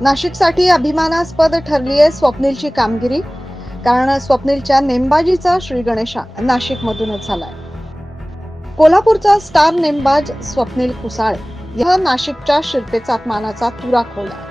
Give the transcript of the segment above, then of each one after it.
नाशिकसाठी अभिमानास्पद ठरली आहे स्वप्नीलची कामगिरी. कारण स्वप्नीलच्या नेमबाजीचा श्री गणेशा नाशिकमधूनच झालाय. कोल्हापूरचा स्टार नेमबाज स्वप्नील कुसाळे या नाशिकच्या शिरपेचात मानाचा तुरा खोला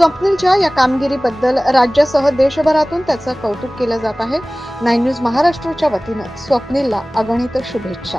स्वप्नीलच्या या कामगिरीबद्दल राज्यासह देशभरातून त्याचं कौतुक केलं जात आहे. नाईन न्यूज महाराष्ट्राच्या वतीनं स्वप्नीलला अगणित शुभेच्छा.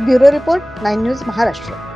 Bureau report nine news Maharashtra.